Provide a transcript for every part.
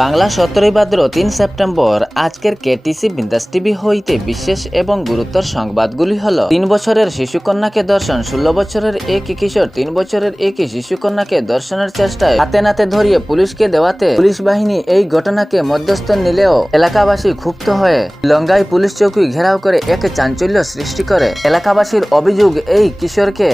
বাংলা সতেরোই ভাদ্র তিন সেপ্টেম্বর, আজকের কেটিসি বিন্দাস টিভি হইতে বিশেষ এবং গুরুত্বর সংবাদগুলি হল, তিন বছরের শিশুকন্যাকে দর্শন, ষোলো বছরের এক কিশোর, তিন বছরের এক শিশুকন্যাকে দর্শনের চেষ্টায় হাতে নাতে ধরিয়ে পুলিশকে দেওয়াতে পুলিশ বাহিনী এই ঘটনাকে মধ্যস্থ নিলেও এলাকাবাসী ক্ষুব্ধ হয়ে লঙ্গাই পুলিশ চৌকি ঘেরাও করে এক চাঞ্চল্য সৃষ্টি করে। এলাকাবাসীর অভিযোগ এই কিশোরকে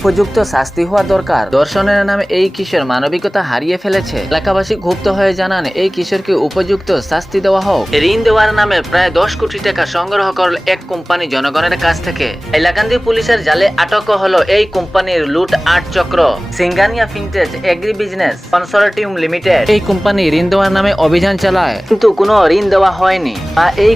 উপযুক্ত শাস্তি হওয়া দরকার। দর্শনের নামে এই কিশোর মানবিকতা হারিয়ে ফেলেছে। এলাকাবাসী ক্ষুব্ধ হয়ে জানান, এই কিশোরকে উপযুক্ত শাস্তি দেওয়া হোক। ঋণ দেওয়ার নামে প্রায় দশ কোটি টাকা সংগ্রহ করল এক কোম্পানি জনগণের কাছ থেকে। এলাকান্দি পুলিশের জালে আটক হলো এই কোম্পানির লুট আট চক্র। Singhania fintech agri business consortium limited. এই কোম্পানি ঋণ দেওয়ার নামে অভিযান চালায়। কিন্তু কোনো ঋণ দেওয়া হয়নি বা এই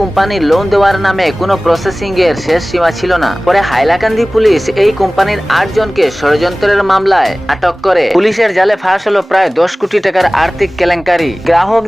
কোম্পানির লোন দেওয়ার নামে কোনো প্রসেসিং এর শেষ সীমা ছিল না। পরে হাইলাকান্দি পুলিশ এই কোম্পানির আট জনকে ষড়যন্ত্রের মামলায় আটক করে। পুলিশের জালে ফাঁস হলো প্রায় দশ কোটি টাকার আর্থিক কেলেঙ্কারি।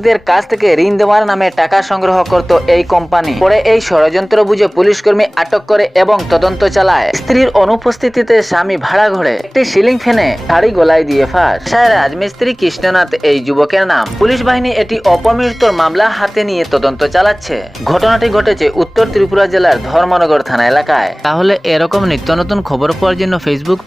গ্রাহকদের কাছ থেকে ঋণ দেওয়ার নামে টাকা সংগ্রহ করত এই কোম্পানি। পরে এই ষড়যন্ত্র বুঝে পুলিশ কর্মী আটক করে এবং তদন্ত চালায়। স্ত্রীর অনুপস্থিতিতে স্বামী ভাড়া ঘরে। একটি সিলিং ফ্যানে শাড়ি গলায় দিয়ে ফাঁস। রাজমিস্ত্রি কৃষ্ণনাথ এই যুবকের নাম। পুলিশ বাহিনী এটি অপমৃত্যুর মামলা হাতে নিয়ে তদন্ত চালাচ্ছে। ঘটনাটি ঘটেছে উত্তর ত্রিপুরা জেলার ধর্মনগর থানা এলাকায়। তাহলে এরকম নিত্য নতুন খবর পাওয়ার জন্য ফেসবুক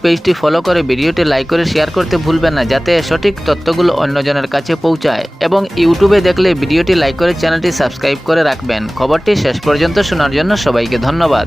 পেজটি ফলো করে ভিডিওটি লাইক করে শেয়ার করতে ভুলবেন না, যাতে সঠিক তথ্যগুলো অন্যজনের কাছে পৌঁছায়। এবং ইউটিউবে দেখলে ভিডিওটি লাইক করে চ্যানেলটি সাবস্ক্রাইব করে রাখবেন। খবরটি শেষ পর্যন্ত শোনার জন্য সবাইকে ধন্যবাদ।